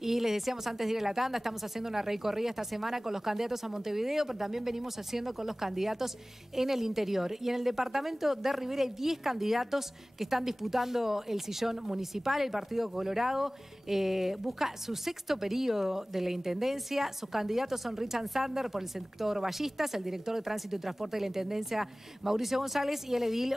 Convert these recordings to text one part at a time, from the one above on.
Y les decíamos antes de ir a la tanda, estamos haciendo una recorrida esta semana con los candidatos a Montevideo, pero también venimos haciendo con los candidatos en el interior. Y en el departamento de Rivera hay 10 candidatos que están disputando el sillón municipal. El Partido Colorado eh, busca su sexto periodo de la Intendencia. Sus candidatos son Richard Sander por el sector Ballistas, el director de Tránsito y Transporte de la Intendencia Mauricio González y el edil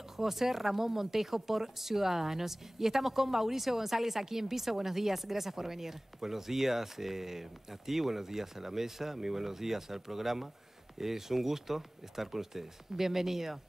José Ramón Montejo por Ciudadanos. Y estamos con Mauricio González aquí en Piso. Buenos días, gracias por venir. Buenos días eh, a ti, buenos días a la mesa, muy buenos días al programa. Es un gusto estar con ustedes. Bienvenido.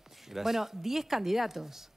Bueno, 10 candidatos.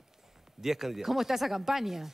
10 candidatos. ¿Cómo está esa campaña?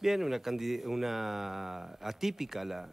Bien, una, una atípica la,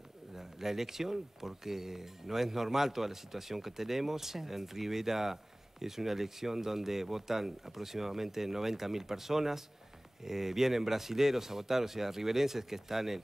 elección, porque no es normal toda la situación que tenemos. En Rivera es una elección donde votan aproximadamente 90.000 personas. Eh, vienen brasileros a votar, o sea, riverenses que están en,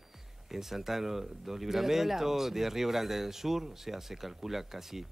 en Santana do Libramento, de, Río Grande del Sur, o sea, se calcula casi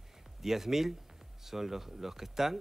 10.000 son los, que están.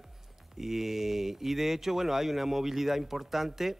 Y, de hecho, bueno, hay una movilidad importante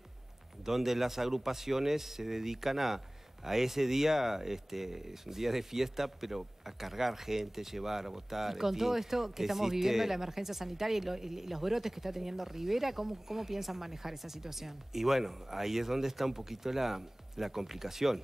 donde las agrupaciones se dedican a, a ese día, este, es un día de fiesta, pero a cargar gente, llevar, a votar. Y con todo esto que estamos viviendo, la emergencia sanitaria y, los brotes que está teniendo Rivera, ¿cómo, ¿cómo piensan manejar esa situación? Y bueno, ahí es donde está un poquito la, la complicación.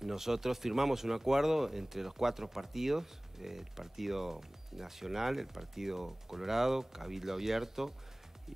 Nosotros firmamos un acuerdo entre los cuatro partidos, el Partido Nacional, el Partido Colorado, Cabildo Abierto,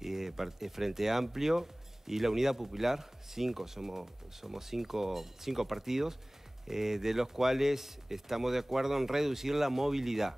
eh, Frente Amplio y la Unidad Popular, cinco, somos, somos cinco, cinco partidos, eh, de los cuales estamos de acuerdo en reducir la movilidad.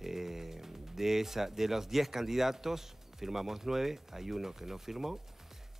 Eh, de, esa, de los diez candidatos, firmamos nueve, hay uno que no firmó,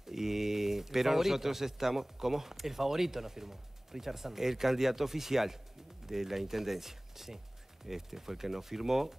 y, pero nosotros estamos... ¿Cómo? El favorito no firmó. Richard El candidato oficial de la Intendencia. Sí. Este, fue el que nos firmó.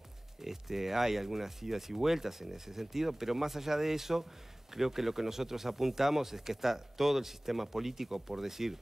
Este, hay algunas idas y vueltas en ese sentido, pero más allá de eso, creo que lo que nosotros apuntamos es que está todo el sistema político, por decir,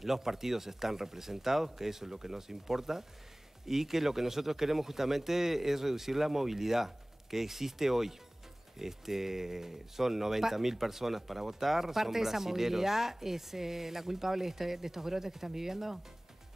los partidos están representados, que eso es lo que nos importa, y que lo que nosotros queremos justamente es reducir la movilidad que existe hoy. Este, son 90.000 personas para votar. ¿Parte de esa movilidad es eh, la culpable este, de, estos brotes que están viviendo?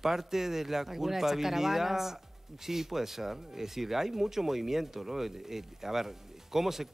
Parte de la culpabilidad... Sí, puede ser. Es decir, hay mucho movimiento. ¿no? Eh, eh, a ver, ¿cómo se,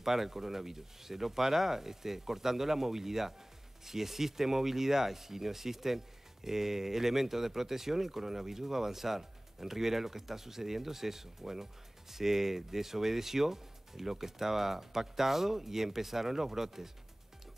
para el coronavirus? Se lo para este, cortando la movilidad. Si existe movilidad y si no existen elementos de protección, el coronavirus va a avanzar. En Rivera lo que está sucediendo es eso. Bueno, se desobedeció lo que estaba pactado y empezaron los brotes.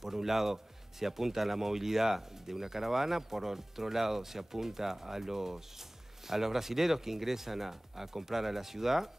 Por un lado se apunta a la movilidad de una caravana, por otro lado se apunta a los, a los brasileros que ingresan a, comprar a la ciudad,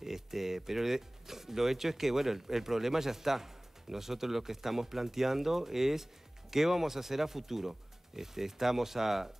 este, pero lo hecho es que bueno, el, problema ya está. Nosotros lo que estamos planteando es qué vamos a hacer a futuro. Este, estamos a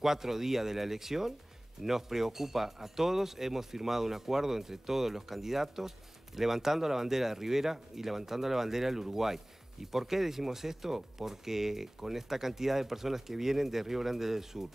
cuatro días de la elección, nos preocupa a todos, hemos firmado un acuerdo entre todos los candidatos, levantando la bandera de Rivera y levantando la bandera del Uruguay. ¿Y por qué decimos esto? Porque con esta cantidad de personas que vienen de Río Grande del Sur,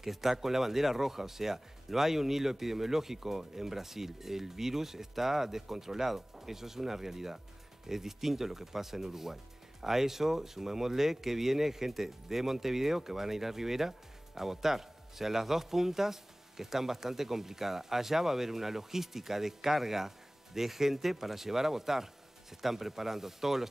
que está con la bandera roja, o sea, no hay un hilo epidemiológico en Brasil, el virus está descontrolado, eso es una realidad, es distinto a lo que pasa en Uruguay. A eso sumémosle que viene gente de Montevideo que van a ir a Rivera a votar, o sea, las dos puntas que están bastante complicadas. Allá va a haber una logística de carga de gente para llevar a votar. Se están preparando todos los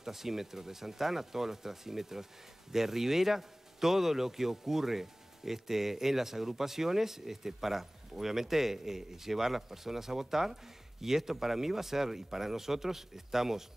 tracímetros de Santana, todos los tracímetros de Rivera, todo lo que ocurre este, en las agrupaciones este, para, obviamente, eh, llevar las personas a votar. Y esto para mí va a ser, y para nosotros estamos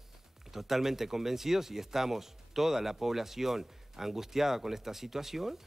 totalmente convencidos y estamos toda la población angustiada con esta situación,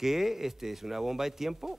que este, es una bomba de tiempo,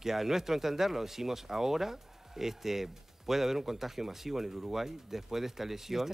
que a nuestro entender, lo decimos ahora, este, puede haber un contagio masivo en el Uruguay después de esta lesión,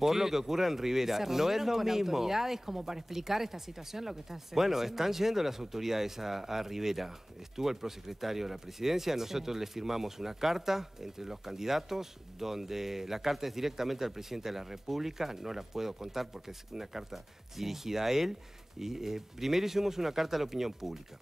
por lo que ocurre en Rivera. no es lo con mismo. autoridades como para explicar esta situación, lo que está Bueno, están yendo las autoridades a, Rivera. Estuvo el prosecretario de la presidencia, nosotros le firmamos una carta entre los candidatos, donde la carta es directamente al presidente de la República, no la puedo contar porque es una carta dirigida a él. Y, eh, primero hicimos una carta a la opinión pública,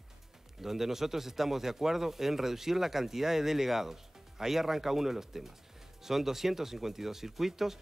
donde nosotros estamos de acuerdo en reducir la cantidad de delegados Ahí arranca uno de los temas. Son 252 circuitos,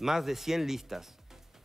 más de 100 listas.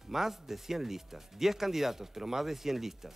Más de 100 listas. 10 candidatos, pero más de 100 listas.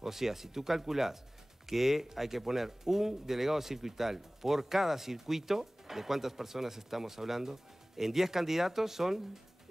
O sea, si tú calculás que hay que poner un delegado circuital por cada circuito, de cuántas personas estamos hablando. En 10 candidatos son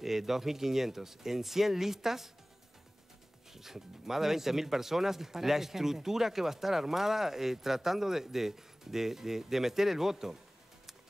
2.500. Eh, en 100 listas, más de 20.000 personas. La estructura que va a estar armada eh, tratando de, de meter el voto.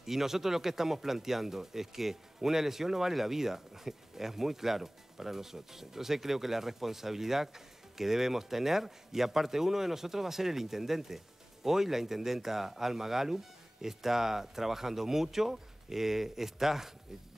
Y nosotros lo que estamos planteando es que una elección no vale la vida, es muy claro para nosotros. Entonces creo que la responsabilidad que debemos tener, y aparte uno de nosotros va a ser el intendente. Hoy la intendenta Alma Galup está trabajando mucho, eh, está,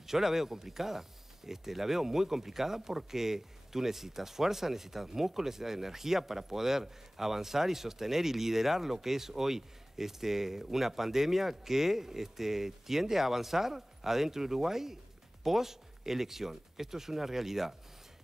yo la veo complicada, este, la veo muy complicada porque tú necesitas fuerza, necesitas músculo, necesitas energía para poder avanzar y sostener y liderar lo que es hoy este, una pandemia que este, tiende a avanzar adentro de Uruguay post elección. Esto es una realidad.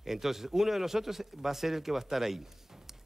Entonces, uno de nosotros va a ser el que va a estar ahí,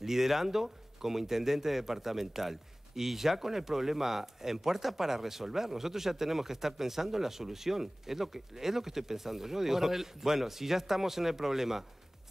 liderando como intendente departamental. Y ya con el problema en puerta para resolver. Nosotros ya tenemos que estar pensando en la solución. Es lo que, es lo que estoy pensando yo. Digo, bueno, si ya estamos en el problema,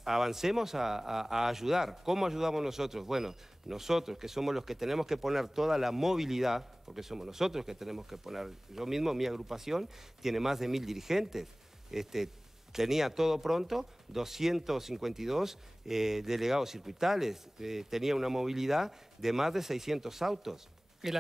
avancemos a, ayudar. ¿Cómo ayudamos nosotros? Bueno, nosotros que somos los que tenemos que poner toda la movilidad, porque somos nosotros que tenemos que poner, yo mismo, mi agrupación, tiene más de mil dirigentes. Este, tenía todo pronto, 252 eh, delegados circuitales, eh, tenía una movilidad de más de 600 autos.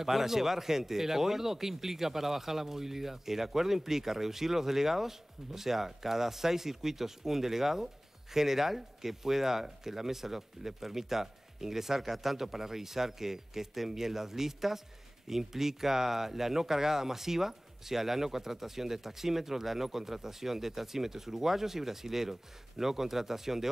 para llevar gente. ¿El acuerdo qué implica para bajar la movilidad? El acuerdo implica reducir los delegados, o sea, cada seis circuitos un delegado general que pueda, que la mesa le permita ingresar cada tanto para revisar que estén bien las listas. Implica la no cargada masiva, o sea, la no contratación de taxímetros, la no contratación de taxímetros uruguayos y brasileros, no contratación de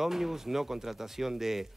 ómnibus, no contratación de,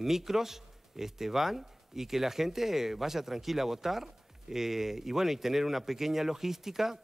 micros, este, van, y que la gente vaya tranquila a votar, eh, y bueno, y tener una pequeña logística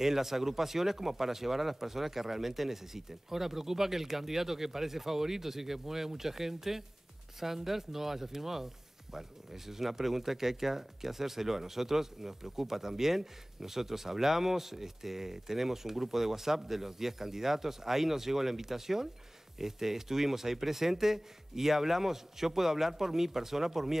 en las agrupaciones como para llevar a las personas que realmente necesiten. Ahora preocupa que el candidato que parece favorito, y que mueve mucha gente, Sanders, no haya firmado. Bueno, esa es una pregunta que hay que, hacérselo. A nosotros nos preocupa también, nosotros hablamos, este, tenemos un grupo de WhatsApp de los 10 candidatos, ahí nos llegó la invitación, este, estuvimos ahí presentes y hablamos, yo puedo hablar por mi persona, por mi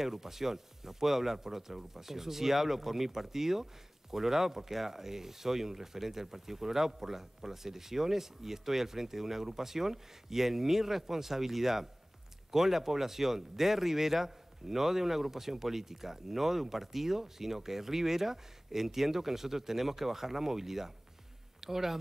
agrupación, no puedo hablar por otra agrupación. sí hablo por mi partido, Colorado, porque ah, eh, soy un referente del Partido Colorado por, las elecciones y estoy al frente de una agrupación y en mi responsabilidad con la población de Rivera no de una agrupación política, no de un partido, sino que Rivera, entiendo que nosotros tenemos que bajar la movilidad. Ahora,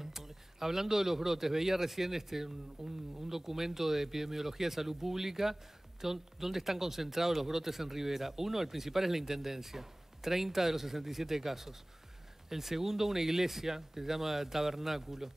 hablando de los brotes, veía recién este, un, documento de epidemiología de salud pública donde están concentrados los brotes en Rivera. Uno, el principal es la Intendencia, 30 de los 67 casos. El segundo, una iglesia que se llama Tabernáculo.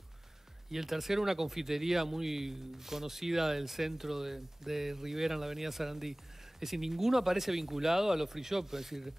Y el tercero, una confitería muy conocida del centro de, de Rivera en la avenida Sarandí. Es decir, ninguno aparece vinculado a los free shop. Es decir,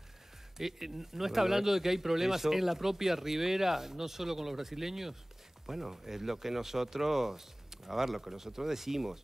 eh, eh, ¿no está hablando de que hay problemas en la propia Ribera, no solo con los brasileños? Bueno, es lo que nosotros, a ver, lo que nosotros decimos.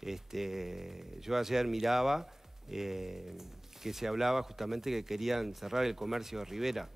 Este, yo ayer miraba eh, que se hablaba justamente que querían cerrar el comercio de Rivera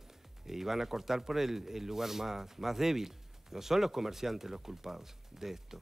y van a cortar por el, lugar más, más débil. No son los comerciantes los culpados de esto.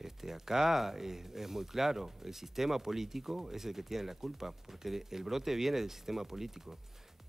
Este, acá es, muy claro, el sistema político es el que tiene la culpa, porque el brote viene del sistema político.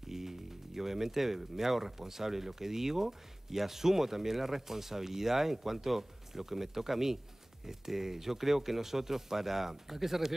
Y, obviamente me hago responsable de lo que digo y asumo también la responsabilidad en cuanto a lo que me toca a mí. Este, yo creo que nosotros para,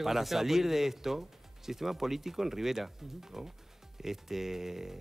para salir de esto, sistema político en Rivera, este,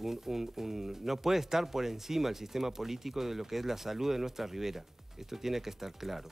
no puede estar por encima el sistema político de lo que es la salud de nuestra Ribera. Esto tiene que estar claro.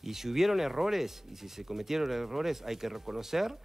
Y si hubieron errores, y si se cometieron errores, hay que reconocer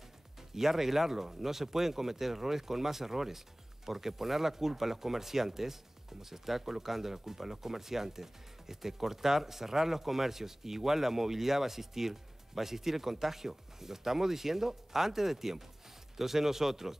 y arreglarlo. No se pueden cometer errores con más errores, porque poner la culpa a los comerciantes, como se está colocando la culpa a los comerciantes, este, cortar, cerrar los comercios, igual la movilidad va a existir, va a existir el contagio. Lo estamos diciendo antes de tiempo. Entonces nosotros,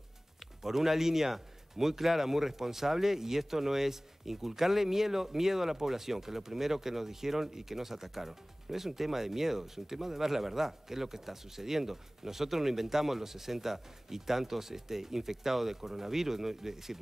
por una línea muy clara, muy responsable, y esto no es inculcarle miedo, miedo a la población, que es lo primero que nos dijeron y que nos atacaron. No es un tema de miedo, es un tema de ver la verdad, qué es lo que está sucediendo. Nosotros no inventamos los 60 y tantos este, infectados de coronavirus, decir,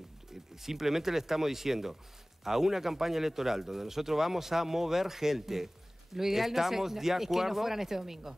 simplemente le estamos diciendo a una campaña electoral donde nosotros vamos a mover gente. Lo ideal estamos de acuerdo, es que no fueran este domingo.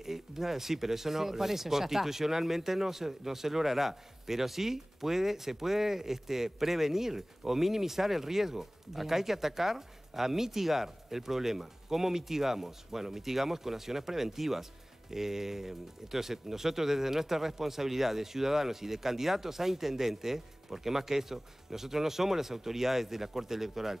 Eh, eh, sí, pero eso no constitucionalmente no se, no se logrará. Pero sí puede, se puede este, prevenir o minimizar el riesgo. Acá hay que atacar a mitigar el problema. ¿Cómo mitigamos? Bueno, mitigamos con acciones preventivas. entonces, nosotros desde nuestra responsabilidad de ciudadanos y de candidatos a intendente, porque más que eso, nosotros no somos las autoridades de la Corte Electoral,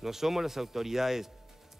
no somos las autoridades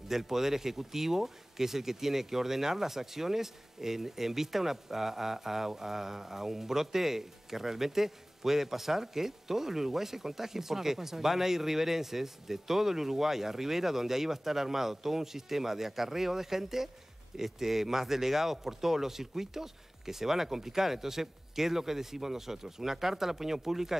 del Poder Ejecutivo, que es el que tiene que ordenar las acciones en, vista a, un brote que realmente puede pasar que todo el Uruguay se contagie, porque van a ir riverenses de todo el Uruguay a Rivera, donde ahí va a estar armado todo un sistema de acarreo de gente, este, más delegados por todos los circuitos, que se van a complicar. Entonces, ¿qué es lo que decimos nosotros? Una carta a la opinión pública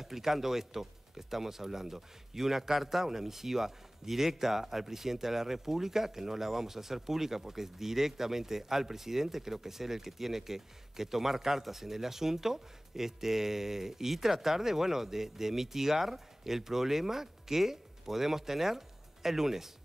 explicando esto que estamos hablando. Y una carta, una misiva directa al presidente de la República, que no la vamos a hacer pública porque es directamente al presidente, creo que es él el que tiene que, tomar cartas en el asunto, este, y tratar de, bueno, de, mitigar el problema que podemos tener el lunes.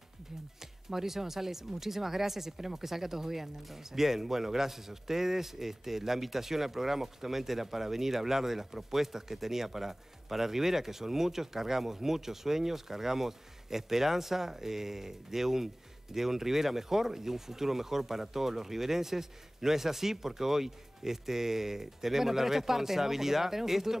Bien. Mauricio González, muchísimas gracias y esperemos que salga todo bien entonces. Bien, bueno, gracias a ustedes. Este, la invitación al programa justamente era para venir a hablar de las propuestas que tenía para, para Rivera, que son muchos, cargamos muchos sueños, cargamos esperanza eh, de, un, de un Rivera mejor y de un futuro mejor para todos los riverenses. No es así porque hoy este, tenemos la responsabilidad. Esto,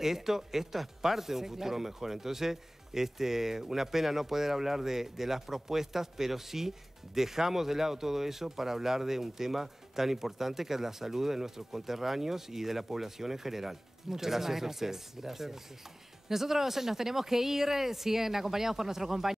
esto, esto, es parte de un futuro mejor. Entonces, este, una pena no poder hablar de, las propuestas, pero sí dejamos de lado todo eso para hablar de un tema tan importante que es la salud de nuestros conterráneos y de la población en general. Muchas gracias, a ustedes. Nosotros nos tenemos que ir, siguen acompañados por nuestro compañero.